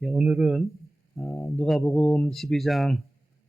예, 오늘은 어, 누가복음 12장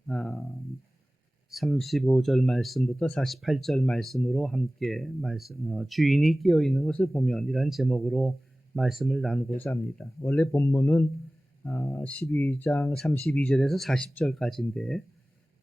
아, 35절 말씀부터 48절 말씀으로 함께 말씀, 어, 주인이 깨어 있는 것을 보면 이라는 제목으로 말씀을 나누고자 합니다. 원래 본문은 아, 12장 32절에서 40절까지인데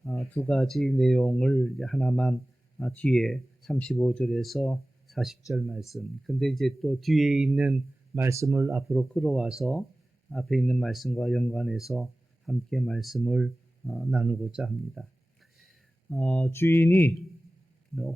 아, 두 가지 내용을 하나만 아, 뒤에 35절에서 40절 말씀. 근데 이제 또 뒤에 있는 말씀을 앞으로 끌어와서 앞에 있는 말씀과 연관해서 함께 말씀을 어, 나누고자 합니다. 어, 주인이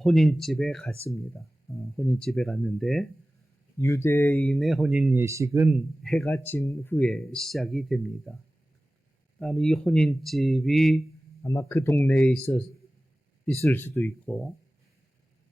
혼인집에 갔습니다. 어, 혼인집에 갔는데 유대인의 혼인 예식은 해가 진 후에 시작이 됩니다. 다음에 이 혼인집이 아마 그 동네에 있었, 있을 수도 있고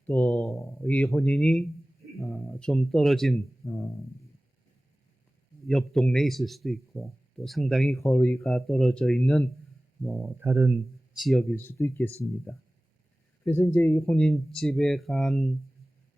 또 이 혼인이 어, 좀 떨어진 어, 옆 동네에 있을 수도 있고 또 상당히 거리가 떨어져 있는 뭐 다른 지역일 수도 있겠습니다. 그래서 이제 이 혼인집에 간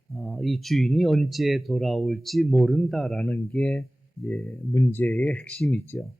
어, 이 주인이 언제 돌아올지 모른다라는 게 이제 문제의 핵심이죠.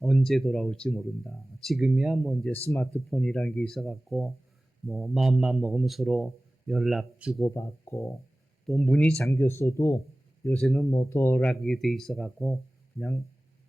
언제 돌아올지 모른다. 지금이야 뭐 이제 스마트폰이라는 게 있어갖고 뭐 마음만 먹으면 서로 연락 주고받고 또 문이 잠겼어도 요새는 뭐 도락이 돼 있어갖고 그냥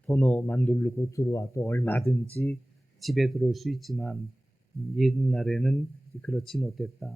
번호만 누르고 들어와도 얼마든지 집에 들어올 수 있지만 음, 옛날에는 그렇지 못했다.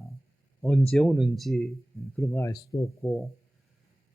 언제 오는지 음, 그런 거알 수도 없고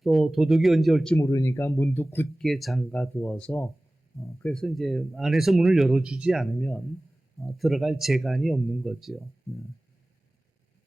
또 도둑이 언제 올지 모르니까 문도 굳게 잠가 두어서 어, 그래서 이제 안에서 문을 열어주지 않으면 어, 들어갈 재간이 없는 거죠. 음.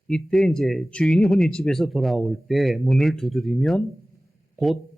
이때 이제 주인이 혼인집에서 돌아올 때 문을 두드리면 곧 어,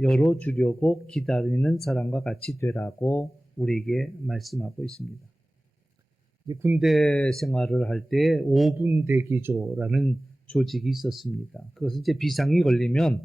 열어주려고 기다리는 사람과 같이 되라고 우리에게 말씀하고 있습니다. 군대 생활을 할 때 5분 대기조라는 조직이 있었습니다. 그것은 이제 비상이 걸리면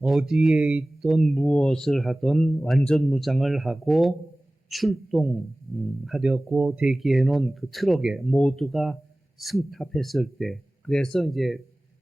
어디에 있던 무엇을 하던 완전 무장을 하고 출동하려고 대기해 놓은 그 트럭에 모두가 승탑했을 때 그래서 이제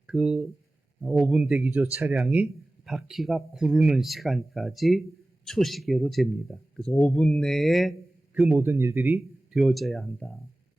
그 5분 대기조 차량이 바퀴가 구르는 시간까지 초시계로 잽니다. 그래서 5분 내에 그 모든 일들이 되어져야 한다.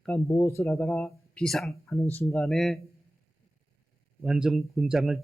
그러니까 무엇을 하다가 비상하는 순간에 완전 군장을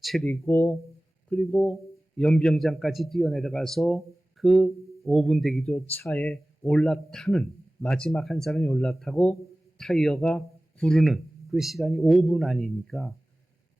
차리고 그리고 연병장까지 뛰어내려가서 그 5분 대기조 차에 올라타는 마지막 한 사람이 올라타고 타이어가 구르는 그 시간이 5분 아니니까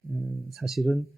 어, 사실은 어,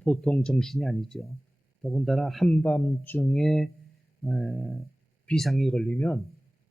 보통 정신이 아니죠. 더군다나 한밤중에 비상이 걸리면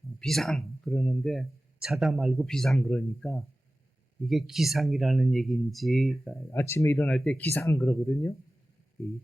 어, 비상 그러는데 자다 말고 비상 그러니까 이게 기상이라는 얘기인지 아침에 일어날 때 기상 그러거든요.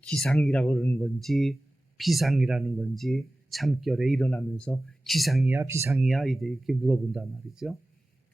기상이라고 그러는 건지 비상이라는 건지 잠결에 일어나면서 기상이야 비상이야 이렇게 물어본단 말이죠.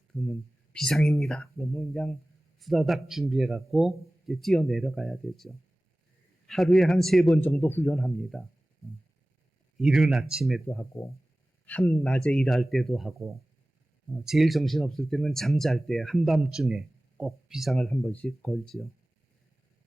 그러면 비상입니다. 그러면 그냥 후다닥 준비해 갖고 뛰어 내려가야 되죠. 하루에 한 세 번 정도 훈련합니다. 이른 아침에도 하고 한낮에 일할 때도 하고 어, 제일 정신 없을 때는 잠잘 때 한밤중에 꼭 비상을 한 번씩 걸죠.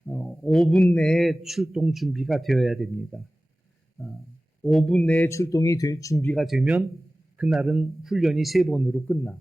5분 어, 내에 출동 준비가 되어야 됩니다. 5분 어, 내에 출동이 준비가 되면 그날은 훈련이 세 번으로 끝나.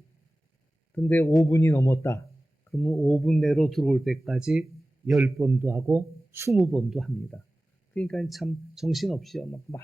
근데 5분이 넘었다. 그러면 5분 내로 들어올 때까지 10번도 하고 20번도 합니다. 그러니까 참 정신없이요. 막, 막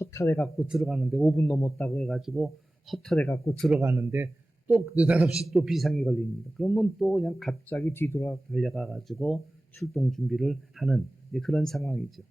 허탈해 갖고 들어가는데 5분 넘었다고 해가지고 허탈해 갖고 들어가는데 또 느닷없이 또 비상이 걸립니다. 그러면 또 그냥 갑자기 뒤돌아 달려가 가지고 출동 준비를 하는 그런 상황이죠.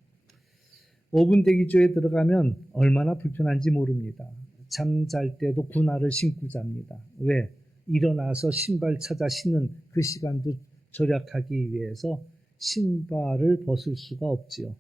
5분 대기조에 들어가면 얼마나 불편한지 모릅니다. 잠잘 때도 군화를 신고 잡니다. 왜? 일어나서 신발 찾아 신는 그 시간도 절약하기 위해서 신발을 벗을 수가 없지요.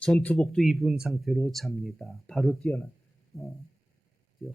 전투복도 입은 상태로 잡니다. 바로 뛰어나. 어,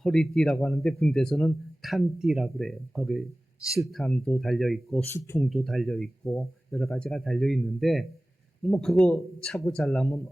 허리띠라고 하는데 군대에서는 탄띠라고 그래요. 거기 실탄도 달려 있고 수통도 달려 있고 여러 가지가 달려 있는데 뭐 그거 차고 잘라면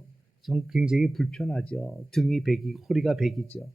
굉장히 불편하죠. 등이 백이 허리가 백이죠.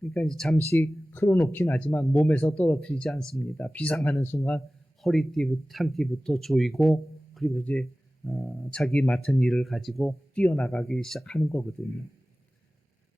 그러니까 잠시 틀어놓긴 하지만 몸에서 떨어뜨리지 않습니다. 비상하는 순간 허리띠부터 탄띠부터 조이고 그리고 이제 어, 자기 맡은 일을 가지고 뛰어나가기 시작하는 거거든요.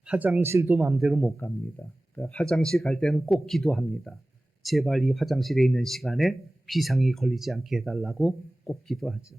화장실도 마음대로 못 갑니다. 그러니까 화장실 갈 때는 꼭 기도합니다. 제발 이 화장실에 있는 시간에 비상이 걸리지 않게 해달라고 꼭 기도하죠.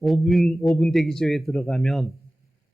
5분, 5분 대기조에 들어가면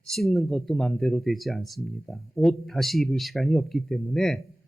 씻는 것도 마음대로 되지 않습니다. 옷 다시 입을 시간이 없기 때문에 어,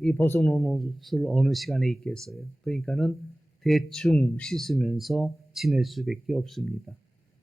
이 벗어놓은 옷을 어느 시간에 입겠어요. 그러니까는 대충 씻으면서 지낼 수밖에 없습니다.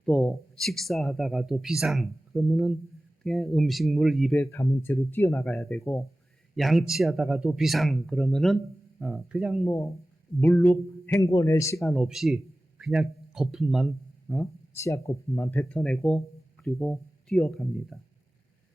또 식사하다가도 비상 그러면은 그냥 음식물 입에 담은 채로 뛰어나가야 되고 양치하다가도 비상 그러면은 어, 그냥 뭐 물로 헹궈낼 시간 없이 그냥 거품만 어? 치약 거품만 뱉어내고 그리고 뛰어갑니다.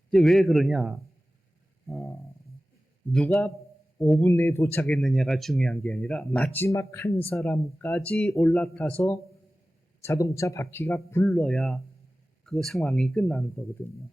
이제 왜 그러냐? 어, 누가 5분 내에 도착했느냐가 중요한 게 아니라 마지막 한 사람까지 올라타서 자동차 바퀴가 굴러야 그 상황이 끝나는 거거든요.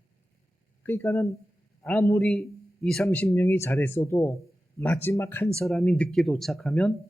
그러니까는 아무리 2, 30명이 잘했어도 마지막 한 사람이 늦게 도착하면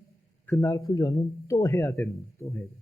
그날 훈련은 또 해야 되는 거예요. 또 해야 돼요.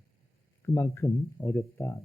그만큼 어렵다.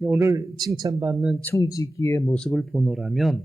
오늘 칭찬받는 청지기의 모습을 보노라면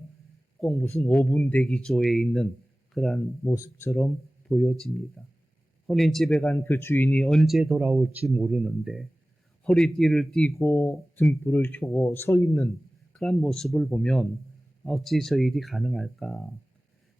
꼭 무슨 5분 대기조에 있는 그러한 모습처럼 보여집니다. 혼인집에 간 그 주인이 언제 돌아올지 모르는데 허리띠를 띠고 등불을 켜고 서 있는 그런 모습을 보면 어찌 저 일이 가능할까?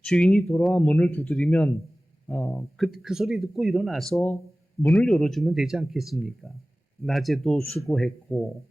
주인이 돌아와 문을 두드리면 어, 그, 그 소리 듣고 일어나서 문을 열어주면 되지 않겠습니까? 낮에도 수고했고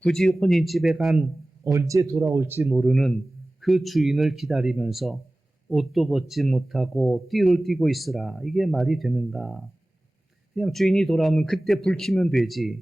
굳이 혼인집에 간 언제 돌아올지 모르는 그 주인을 기다리면서 옷도 벗지 못하고 띠를 띠고 있으라. 이게 말이 되는가? 그냥 주인이 돌아오면 그때 불 켜면 되지.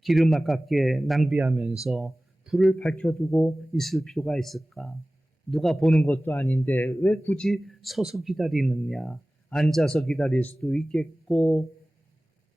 기름 아깝게 낭비하면서 불을 밝혀두고 있을 필요가 있을까? 누가 보는 것도 아닌데 왜 굳이 서서 기다리느냐? 앉아서 기다릴 수도 있겠고,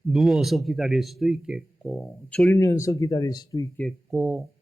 누워서 기다릴 수도 있겠고, 졸면서 기다릴 수도 있겠고,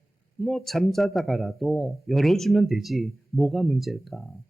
뭐 잠자다가라도 열어주면 되지. 뭐가 문제일까?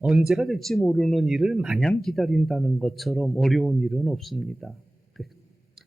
언제가 될지 모르는 일을 마냥 기다린다는 것처럼 어려운 일은 없습니다.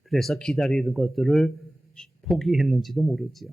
그래서 기다리는 것들을 포기했는지도 모르지요.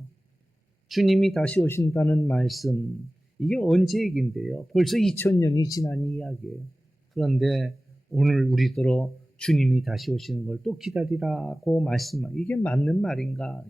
주님이 다시 오신다는 말씀, 이게 언제 얘기인데요? 벌써 2000년이 지난 이야기예요. 그런데 오늘 우리들어 주님이 다시 오시는 걸 또 기다리라고 말씀한 이게 맞는 말인가?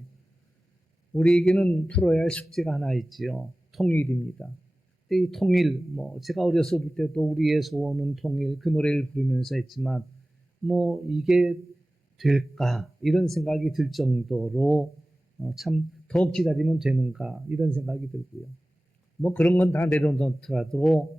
우리에게는 풀어야 할 숙제가 하나 있지요. 통일입니다. 이 통일, 뭐 제가 어렸을 때도 우리의 소원은 통일 그 노래를 부르면서 했지만 뭐 이게 될까 이런 생각이 들 정도로 어, 참더 기다리면 되는가 이런 생각이 들고요. 뭐 그런 건 다 내려놓더라도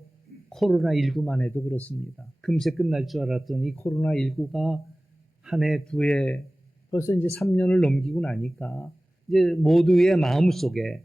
코로나 19만 해도 그렇습니다. 금세 끝날 줄 알았더니 코로나 19가 한 해, 두 해, 벌써 이제 3년을 넘기고 나니까 이제 모두의 마음 속에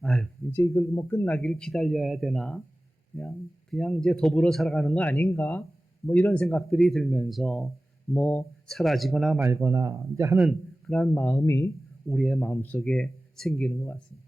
아유 이제 이걸 뭐 끝나기를 기다려야 되나 그냥 그냥 이제 더불어 살아가는 거 아닌가 뭐 이런 생각들이 들면서 뭐 사라지거나 말거나 이제 하는 그런 마음이 우리의 마음 속에 생기는 것 같습니다.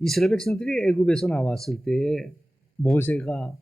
이스라엘 백성들이 애굽에서 나왔을 때에 모세가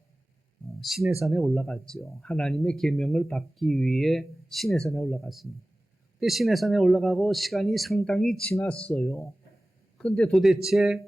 시내산에 올라갔죠. 하나님의 계명을 받기 위해 시내산에 올라갔습니다. 근데 시내산에 올라가고 시간이 상당히 지났어요. 근데 도대체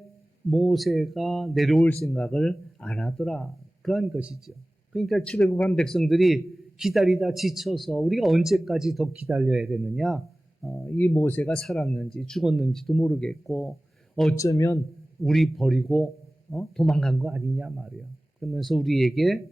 모세가 내려올 생각을 안 하더라. 그런 것이죠. 그러니까 출애굽한 백성들이 기다리다 지쳐서 우리가 언제까지 더 기다려야 되느냐? 어, 이 모세가 살았는지 죽었는지도 모르겠고 어쩌면 우리 버리고 어? 도망간 거 아니냐 말이야. 그러면서 우리에게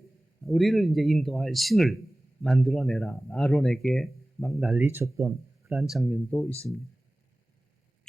우리를 이제 인도할 신을 만들어내라. 아론에게 막 난리쳤던 그러한 장면도 있습니다.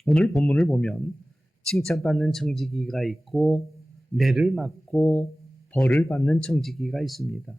오늘 본문을 보면 칭찬받는 청지기가 있고 매를 맞고 벌을 받는 청지기가 있습니다.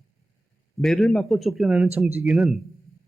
매를 맞고 쫓겨나는 청지기는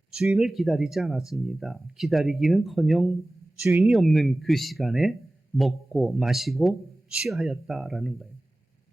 주인을 기다리지 않았습니다. 기다리기는커녕 주인이 없는 그 시간에 먹고 마시고 취하였다라는 거예요.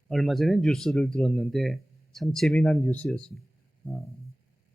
얼마 전에 뉴스를 들었는데 참 재미난 뉴스였습니다. 어,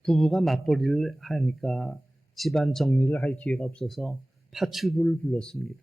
부부가 맞벌이를 하니까 집안 정리를 할 기회가 없어서 파출부를 불렀습니다.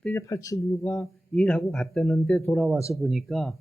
근데 이제 파출부가 일하고 갔다는데 돌아와서 보니까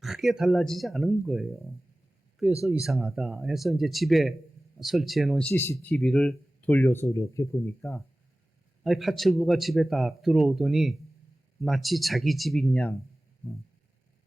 크게 달라지지 않은 거예요. 그래서 이상하다 해서 이제 집에 설치해 놓은 CCTV를 돌려서 이렇게 보니까 아니 파출부가 집에 딱 들어오더니 마치 자기 집인 양 어,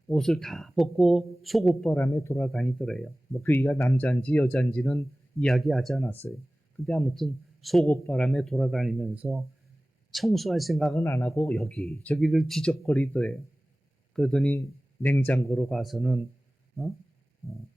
옷을 다 벗고 속옷바람에 돌아다니더래요. 뭐 그이가 남자인지 여자인지는 이야기하지 않았어요. 근데 아무튼 속옷바람에 돌아다니면서 청소할 생각은 안 하고 여기 저기를 뒤적거리더래요. 그러더니 냉장고로 가서는 어? 어,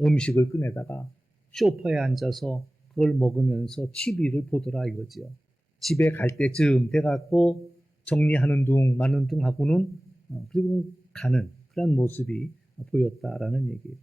음식을 꺼내다가 소파에 앉아서 그걸 먹으면서 TV를 보더라 이거지요. 집에 갈 때쯤 돼갖고 정리하는 둥 마는 둥 하고는 어, 그리고 가는 그런 모습이 보였다라는 얘기예요.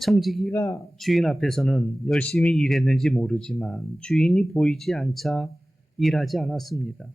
청지기가 주인 앞에서는 열심히 일했는지 모르지만 주인이 보이지 않자 일하지 않았습니다.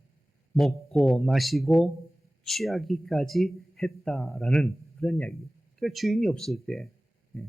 먹고 마시고 취하기까지 했다라는 그런 이야기예요. 그러니까 주인이 없을 때 예,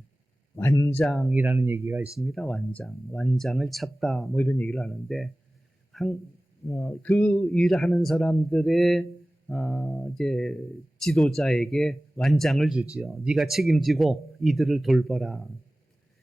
완장이라는 얘기가 있습니다. 완장, 완장을 찾다 뭐 이런 얘기를 하는데 한, 어, 그 일을 하는 사람들의 어, 이제 지도자에게 완장을 주지요. 네가 책임지고 이들을 돌봐라.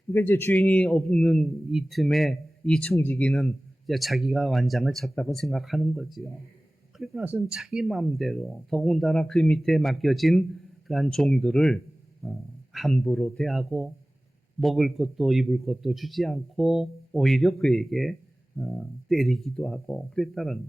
그러니까 이제 주인이 없는 이 틈에 이 청지기는 이제 자기가 완장을 찾다고 생각하는 거지요. 그리고 나서는 자기 마음대로 더군다나 그 밑에 맡겨진 그한 종들을 어, 함부로 대하고 먹을 것도 입을 것도 주지 않고 오히려 그에게 어, 때리기도 하고 그랬다는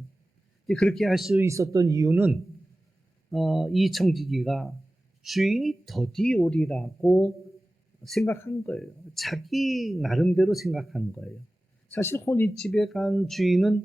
그렇게 할 수 있었던 이유는 어, 이 청지기가 주인이 더디오리라고 생각한 거예요. 자기 나름대로 생각한 거예요. 사실 혼인집에 간 주인은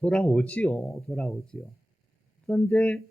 돌아오지요. 돌아오지요. 그런데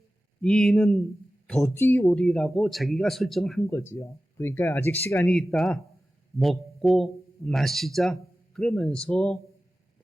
이는 더디오리라고 자기가 설정한 거지요. 그러니까 아직 시간이 있다. 먹고 마시자. 그러면서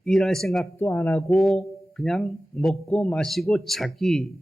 일할 생각도 안 하고 그냥 먹고 마시고 자기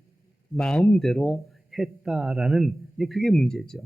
마음대로 했다라는 그게 문제죠.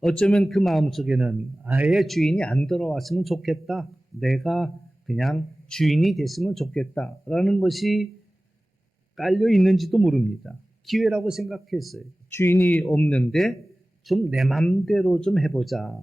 어쩌면 그 마음 속에는 아예 주인이 안 돌아왔으면 좋겠다. 내가 그냥 주인이 됐으면 좋겠다라는 것이 깔려 있는지도 모릅니다. 기회라고 생각했어요. 주인이 없는데 좀 내 맘대로 좀 해보자.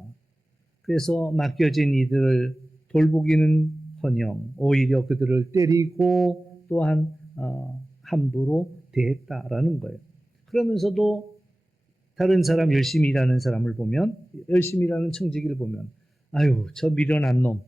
그래서 맡겨진 이들을 돌보기는 커녕 오히려 그들을 때리고 또한 어, 함부로 대했다라는 거예요. 그러면서도 다른 사람 열심히 일하는 사람을 보면 열심히 일하는 청지기를 보면 아유 저 미련한 놈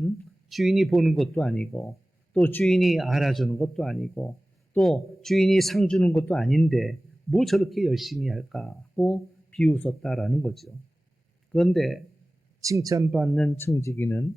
응? 주인이 보는 것도 아니고 또 주인이 알아주는 것도 아니고 또 주인이 상 주는 것도 아닌데 뭐 저렇게 열심히 할까 하고 비웃었다라는 거죠. 그런데 칭찬받는 청지기는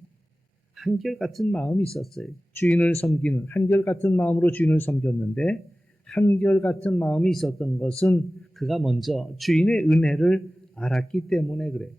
한결같은 마음이 있었어요. 주인을 섬기는 한결같은 마음으로 주인을 섬겼는데 한결같은 마음이 있었던 것은 그가 먼저 주인의 은혜를 알았기 때문에 그래.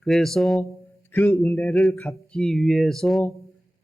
그래서 그 은혜를 갚기 위해서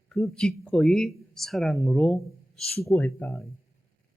그 기꺼이 사랑으로 수고했다.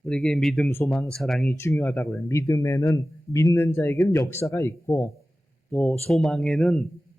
우리에게 믿음, 소망, 사랑이 중요하다고 해요. 믿음에는 믿는 자에게는 역사가 있고 또 소망에는 어,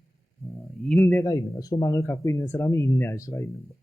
인내가 있는 거. 소망을 갖고 있는 사람은 인내할 수가 있는 거.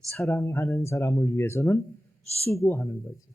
사랑하는 사람을 위해서는 수고하는 거죠.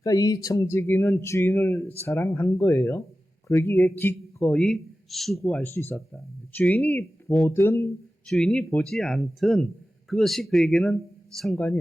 그러니까 이 청지기는 주인을 사랑한 거예요. 그러기에 기꺼이 수고할 수 있었다. 주인이 보든 주인이 보지 않든 그것이 그에게는 상관이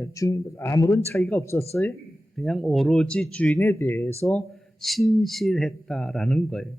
아무런 차이가 없었어요. 그냥 오로지 주인에 대해서 신실했다라는 거예요.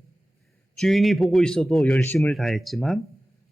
주인이 보고 있어도 열심을 다했지만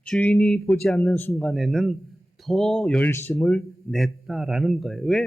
주인이 보지 않는 순간에는 더 열심을 냈다라는 거예요. 왜?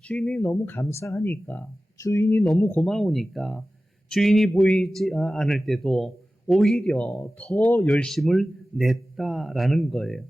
주인이 너무 감사하니까, 주인이 너무 고마우니까, 주인이 보이지 않을 때도 오히려 더 열심을 냈다라는 거예요.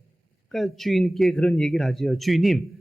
그러니까 주인께 그런 얘기를 하죠. 주인님,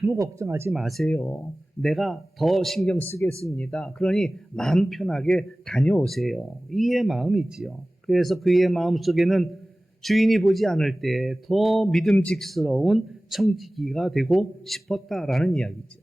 아무 걱정하지 마세요. 내가 더 신경 쓰겠습니다. 그러니 마음 편하게 다녀오세요. 이의 마음이지요. 그래서 그의 마음 속에는 주인이 보지 않을 때 더 믿음직스러운 청지기가 되고 싶었다라는 이야기죠.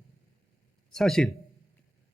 사실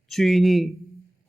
주인이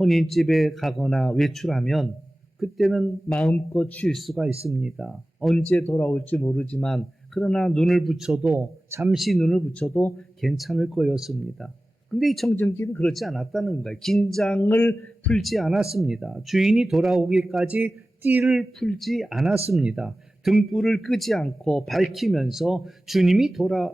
혼인집에 가거나 외출하면 그때는 마음껏 쉴 수가 있습니다. 언제 돌아올지 모르지만 그러나 눈을 붙여도 잠시 눈을 붙여도 괜찮을 거였습니다. 근데 이 청정기는 그렇지 않았다는 거예요. 긴장을 풀지 않았습니다. 주인이 돌아오기까지 띠를 풀지 않았습니다. 등불을 끄지 않고 밝히면서 주님이 돌아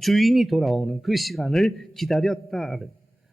주인이 돌아오는 그 시간을 기다렸다.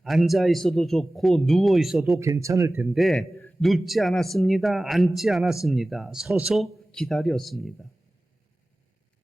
앉아 있어도 좋고 누워 있어도 괜찮을 텐데 눕지 않았습니다. 앉지 않았습니다. 서서 기다렸습니다.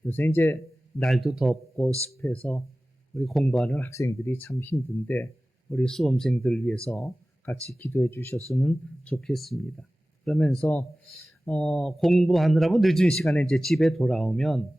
요새 이제 날도 덥고 습해서 우리 공부하는 학생들이 참 힘든데 우리 수험생들 위해서 같이 기도해 주셨으면 좋겠습니다. 그러면서 어, 공부하느라고 늦은 시간에 이제 집에 돌아오면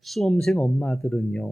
수험생 엄마들은요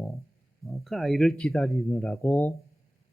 어, 그 아이를 기다리느라고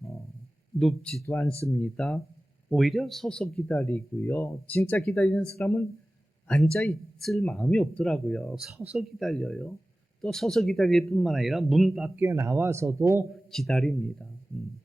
어, 눕지도 않습니다. 오히려 서서 기다리고요. 진짜 기다리는 사람은 앉아 있을 마음이 없더라고요. 서서 기다려요. 또 서서 기다릴 뿐만 아니라 문 밖에 나와서도 기다립니다. 음.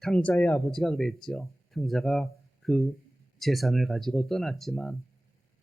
탕자의 아버지가 그랬죠. 탕자가 그 재산을 가지고 떠났지만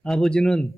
아버지는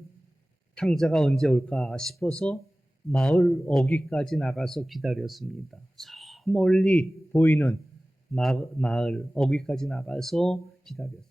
탕자가 언제 올까 싶어서 마을 어귀까지 나가서 기다렸습니다. 저 멀리 보이는 마, 마을 어귀까지 나가서 기다렸어요.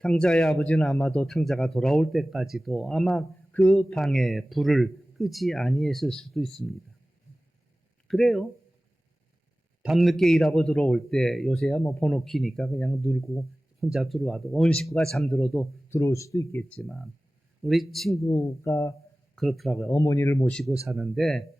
탕자의 아버지는 아마도 탕자가 돌아올 때까지도 아마 그 방에 불을 끄지 아니했을 수도 있습니다. 그래요. 밤늦게 일하고 들어올 때 요새야 뭐 번호 키니까 그냥 누르고 혼자 들어와도 온 식구가 잠들어도 들어올 수도 있겠지만 우리 친구가 그렇더라고요. 어머니를 모시고 사는데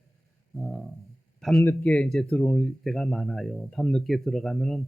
어, 밤늦게 이제 들어올 때가 많아요. 밤늦게 들어가면은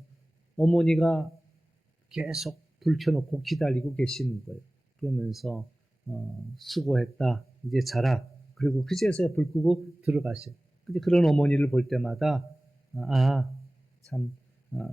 어머니가 계속 불 켜놓고 기다리고 계시는 거예요. 그러면서 어, 수고했다. 이제 자라. 그리고 그제서야 불 끄고 들어가셔. 근데 그런 어머니를 볼 때마다 아, 참, 아,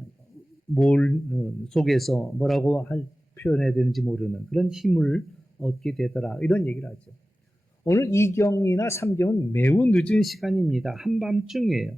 뭘, 어, 속에서 뭐라고 할, 표현해야 되는지 모르는 그런 힘을 얻게 되더라. 이런 얘기를 하죠. 오늘 2경이나 3경은 매우 늦은 시간입니다. 한밤중이에요.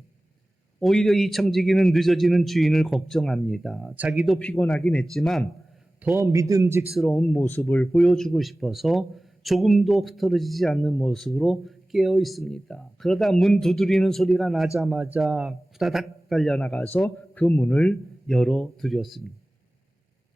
오히려 이 청지기는 늦어지는 주인을 걱정합니다. 자기도 피곤하긴 했지만 더 믿음직스러운 모습을 보여주고 싶어서 조금도 흐트러지지 않는 모습으로 깨어 있습니다. 그러다 문 두드리는 소리가 나자마자 후다닥 달려나가서 그 문을 열어 드렸습니다.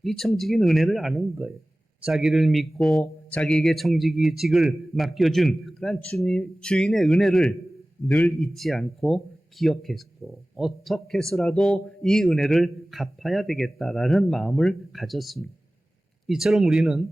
이 청직인 은혜를 아는 거예요. 자기를 믿고 자기에게 청지기직을 맡겨준 그런 주인의 은혜를 늘 잊지 않고 기억했고 어떻게 해서라도 이 은혜를 갚아야 되겠다라는 마음을 가졌습니다. 이처럼 우리는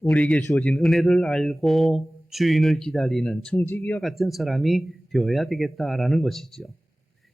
우리에게 주어진 은혜를 알고 주인을 기다리는 청지기와 같은 사람이 되어야 되겠다라는 것이죠.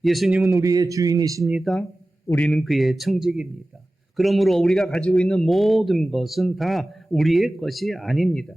예수님은 우리의 주인이십니다. 우리는 그의 청지기입니다. 그러므로 우리가 가지고 있는 모든 것은 다 우리의 것이 아닙니다.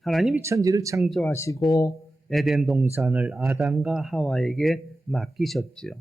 하나님이 천지를 창조하시고 에덴 동산을 아담과 하와에게 맡기셨지요.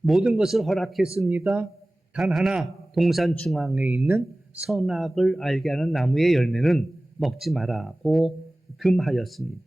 모든 것을 허락했습니다. 단 하나 동산 중앙에 있는 선악을 알게 하는 나무의 열매는 먹지 말라고 금하였습니다.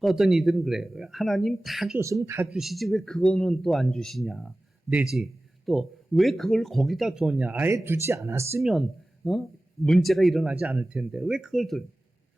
어떤 이들은 그래요. 하나님 다 줬으면 다 주시지 왜 그거는 또 안 주시냐. 내지 또 왜 그걸 거기다 뒀냐. 아예 두지 않았으면 어? 문제가 일어나지 않을 텐데 왜 그걸 두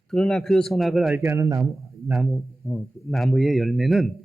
그러나 그 선악을 알게 하는 나무, 나무, 어, 나무의 열매는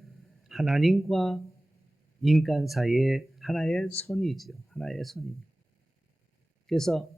하나님과 인간 사이의 하나의 선이죠. 하나의 선입니다. 그래서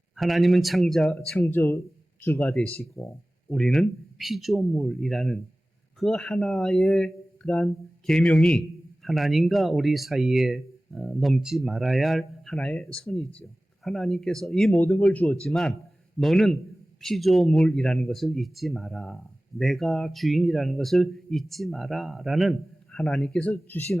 하나님은 창자, 창조주가 되시고 우리는 피조물이라는 그 하나의 그러한 계명이 하나님과 우리 사이에 어, 넘지 말아야 할 하나의 선이죠. 하나님께서 이 모든 걸 주었지만 너는 피조물이라는 것을 잊지 마라. 내가 주인이라는 것을 잊지 마라. 라는 하나님께서 주신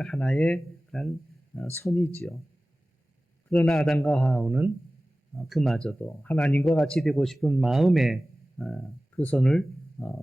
하나의 그런 어, 선이지요. 그러나 아담과 하와는 어, 그마저도 하나님과 같이 되고 싶은 마음에 그 선을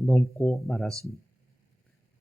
넘고 말았습니다.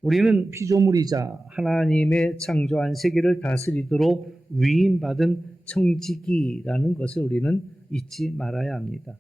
우리는 피조물이자 하나님의 창조한 세계를 다스리도록 위임받은 청지기라는 것을 우리는 잊지 말아야 합니다.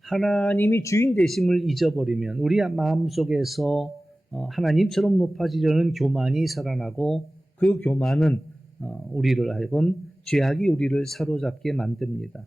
하나님이 주인 되심을 잊어버리면 우리 마음 속에서 어, 하나님처럼 높아지려는 교만이 살아나고 그 교만은 어, 우리를 하여금 죄악이 우리를 사로잡게 만듭니다.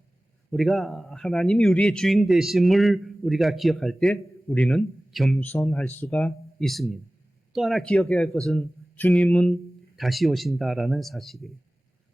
우리가 하나님이 우리의 주인 되심을 우리가 기억할 때 우리는 겸손할 수가 있습니다. 또 하나 기억해야 할 것은 주님은 다시 오신다라는 사실이에요.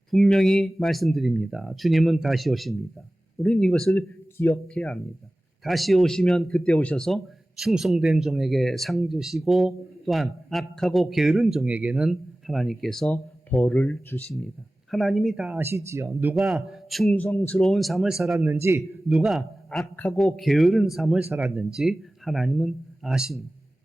분명히 말씀드립니다. 주님은 다시 오십니다. 우리는 이것을 기억해야 합니다. 다시 오시면 그때 오셔서 충성된 종에게 상 주시고 또한 악하고 게으른 종에게는 하나님께서 벌을 주십니다. 하나님이 다 아시지요. 누가 충성스러운 삶을 살았는지, 누가 악하고 게으른 삶을 살았는지 하나님은 아십니다.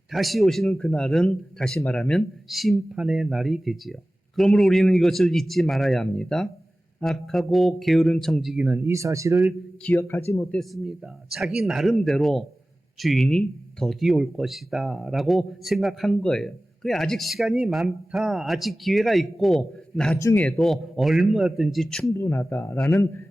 다시 오시는 그날은 다시 말하면 심판의 날이 되지요. 그러므로 우리는 이것을 잊지 말아야 합니다. 악하고 게으른 청지기는 이 사실을 기억하지 못했습니다. 자기 나름대로 주인이 더디 올 것이다 라고 생각한 거예요. 그래, 아직 시간이 많다, 아직 기회가 있고, 나중에도 얼마든지 충분하다라는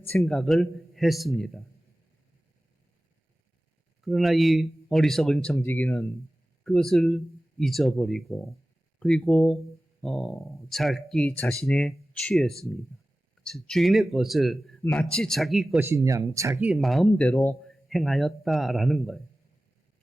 생각을 했습니다. 그러나 이 어리석은 청지기는 그것을 잊어버리고, 그리고, 어, 자기 자신에 취했습니다. 주인의 것을 마치 자기 것인 양, 자기 마음대로 행하였다라는 거예요.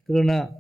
그러나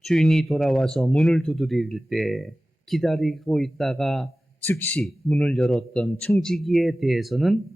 주인이 돌아와서 문을 두드릴 때 기다리고 있다가 즉시 문을 열었던 청지기에 대해서는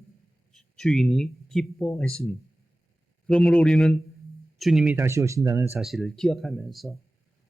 주인이 기뻐했습니다. 그러므로 우리는 주님이 다시 오신다는 사실을 기억하면서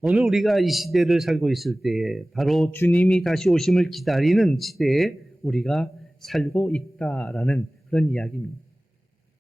오늘 우리가 이 시대를 살고 있을 때에 바로 주님이 다시 오심을 기다리는 시대에 우리가 살고 있다라는 그런 이야기입니다.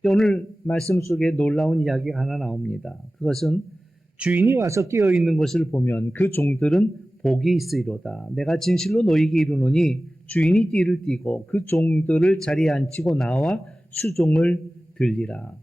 오늘 말씀 속에 놀라운 이야기가 하나 나옵니다. 그것은 주인이 와서 깨어 있는 것을 보면 그 종들은 복이 있으리로다. 내가 진실로 너희에게 이르노니 주인이 띠를 띠고 그 종들을 자리에 앉히고 나와 수종을 들리라.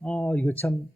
아, 이거 참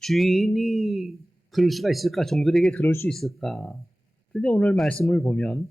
주인이 그럴 수가 있을까? 종들에게 그럴 수 있을까? 근데 오늘 말씀을 보면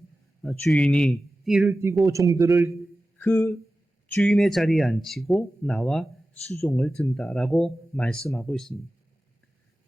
주인이 띠를 띠고 종들을 그 주인의 자리에 앉히고 나와 수종을 든다라고 말씀하고 있습니다.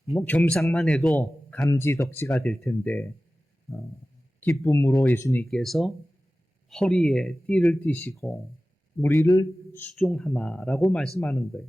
뭐 겸상만 해도 감지덕지가 될 텐데 어, 기쁨으로 예수님께서 허리에 띠를 띠시고 우리를 수종하마라고 말씀하는 거예요.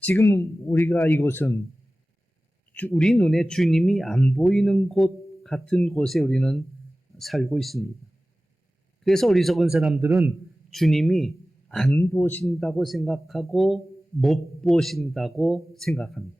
지금 우리가 이곳은 우리 눈에 주님이 안 보이는 곳 같은 곳에 우리는 살고 있습니다. 그래서 어리석은 사람들은 주님이 안 보신다고 생각하고 못 보신다고 생각합니다.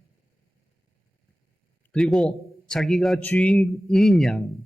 그리고 자기가 주인인 양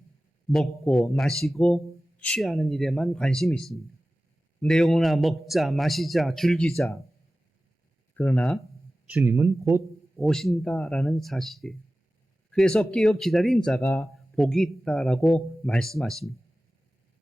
먹고 마시고 취하는 일에만 관심이 있습니다. 내용이나 먹자, 마시자, 즐기자. 그러나 주님은 곧 오신다라는 사실이에요. 그래서 깨어 기다린 자가 복이 있다라고 말씀하십니다.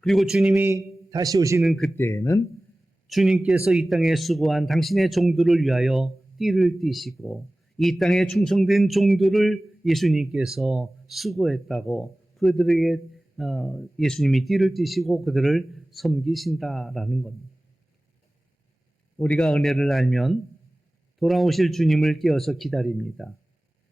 그리고 주님이 다시 오시는 그때에는 주님께서 이 땅에 수고한 당신의 종들을 위하여 띠를 띠시고 이 땅에 충성된 종들을 예수님께서 수고했다고 그들에게 어, 예수님이 띠를 띠시고 그들을 섬기신다라는 겁니다. 우리가 은혜를 알면 돌아오실 주님을 깨어서 기다립니다.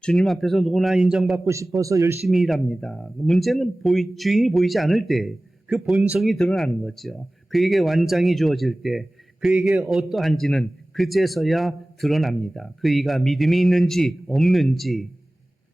주님 앞에서 누구나 인정받고 싶어서 열심히 일합니다. 문제는 보이, 주인이 보이지 않을 때 그 본성이 드러나는 거죠. 그에게 완장이 주어질 때 그에게 어떠한지는 그제서야 드러납니다. 그이가 믿음이 있는지 없는지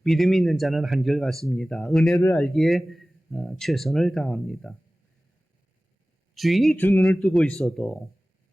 믿음이 있는 자는 한결같습니다. 은혜를 알기에 어, 최선을 다합니다. 주인이 두 눈을 뜨고 있어도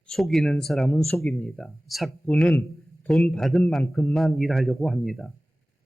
속이는 사람은 속입니다. 사꾼은 돈 받은 만큼만 일하려고 합니다.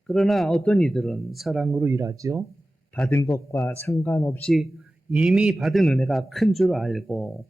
그러나 어떤 이들은 사랑으로 일하지요. 받은 것과 상관없이 이미 받은 은혜가 큰 줄 알고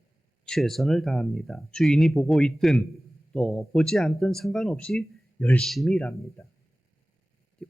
최선을 다합니다. 주인이 보고 있든 또 보지 않든 상관없이 열심히 일합니다.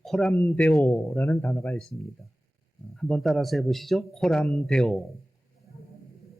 코람데오라는 단어가 있습니다. 한번 따라서 해보시죠. 코람데오.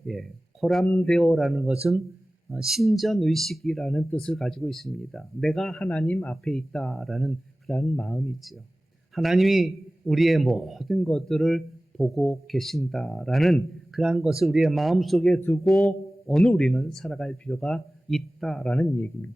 예, 코람데오라는 것은 신전의식이라는 뜻을 가지고 있습니다. 내가 하나님 앞에 있다라는 그런 마음이지요. 하나님이 우리의 모든 것들을 보고 계신다라는 그러한 것을 우리의 마음 속에 두고 오늘 우리는 살아갈 필요가 있다라는 얘기입니다.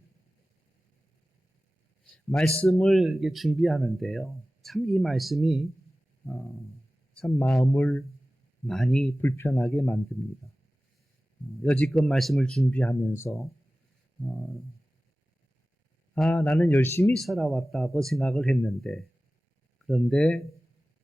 말씀을 준비하는데요. 참 이 말씀이 어, 참 마음을 많이 불편하게 만듭니다. 어, 여지껏 말씀을 준비하면서 어, 아 나는 열심히 살아왔다고 생각을 했는데 그런데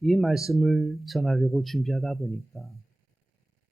이 말씀을 전하려고 준비하다 보니까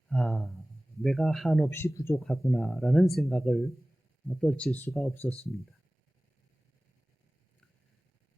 아 내가 한없이 부족하구나라는 생각을 떨칠 수가 없었습니다.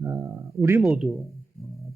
아, 우리 모두 어,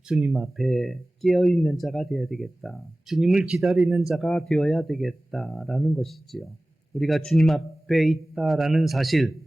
주님 앞에 깨어 있는 자가 되어야 되겠다. 주님을 기다리는 자가 되어야 되겠다라는 것이지요. 우리가 주님 앞에 있다라는 사실,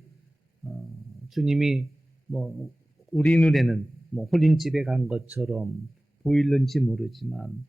어, 주님이 뭐 우리 눈에는 뭐 홀인집에 간 것처럼 보이는지 모르지만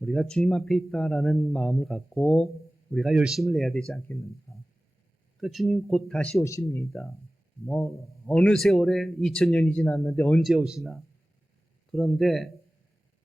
우리가 주님 앞에 있다라는 마음을 갖고 우리가 열심을 내야 되지 않겠는가. 그 주님 곧 다시 오십니다. 뭐 어느 세월에 2000년이 지났는데 언제 오시나? 그런데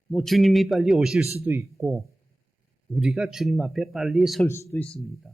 뭐 주님이 빨리 오실 수도 있고 우리가 주님 앞에 빨리 설 수도 있습니다.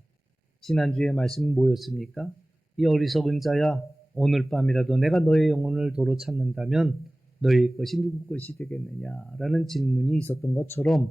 지난주에 말씀 뭐였습니까? 이 어리석은 자야 오늘 밤이라도 내가 너의 영혼을 도로 찾는다면 너의 것이 누구 것이 되겠느냐라는 질문이 있었던 것처럼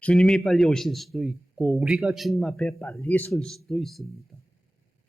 주님이 빨리 오실 수도 있고 우리가 주님 앞에 빨리 설 수도 있습니다.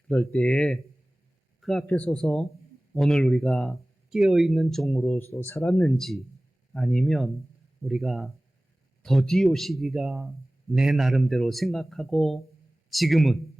그럴 때에 그 앞에 서서 오늘 우리가 깨어있는 종으로서 살았는지 아니면 우리가 더디 오시리라 내 나름대로 생각하고 지금은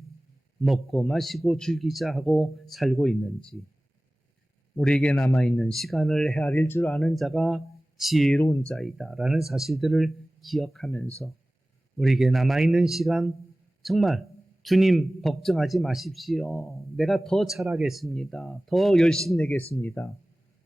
먹고 마시고 즐기자 하고 살고 있는지 우리에게 남아있는 시간을 헤아릴 줄 아는 자가 지혜로운 자이다 라는 사실들을 기억하면서 우리에게 남아있는 시간 정말 주님 걱정하지 마십시오. 내가 더 잘하겠습니다. 더 열심 내겠습니다.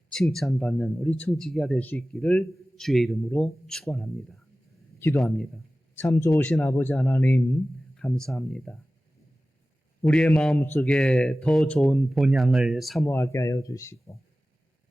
칭찬받는 우리 청지기가 될 수 있기를 주의 이름으로 축원합니다. 기도합니다. 참 좋으신 아버지 하나님 감사합니다. 우리의 마음속에 더 좋은 본향을 사모하게 하여 주시고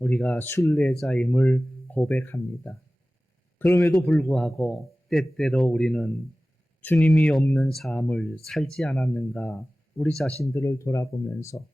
우리가 순례자임을 고백합니다. 그럼에도 불구하고 때때로 우리는 주님이 없는 삶을 살지 않았는가 우리 자신들을 돌아보면서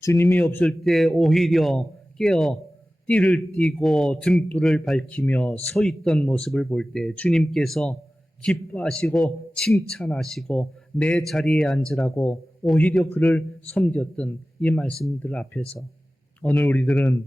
주님이 없을 때 오히려 깨어 띠를 띠고 등불을 밝히며 서 있던 모습을 볼 때 주님께서 기뻐하시고 칭찬하시고 내 자리에 앉으라고 오히려 그를 섬겼던 이 말씀들 앞에서 오늘 우리들은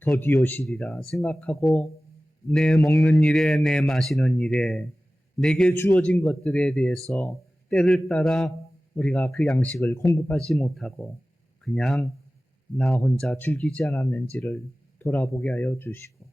더디오시리라 생각하고 내 먹는 일에 내 마시는 일에 내게 주어진 것들에 대해서 때를 따라 우리가 그 양식을 공급하지 못하고 그냥 나 혼자 즐기지 않았는지를 돌아보게 하여 주시고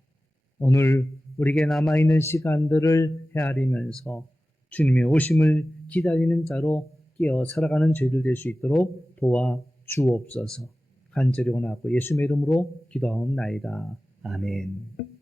오늘 우리에게 남아있는 시간들을 헤아리면서 주님의 오심을 기다리는 자로 깨어 살아가는 죄들 될 수 있도록 도와 주옵소서 간절히 원하고 예수의 이름으로 기도하옵나이다. 아멘.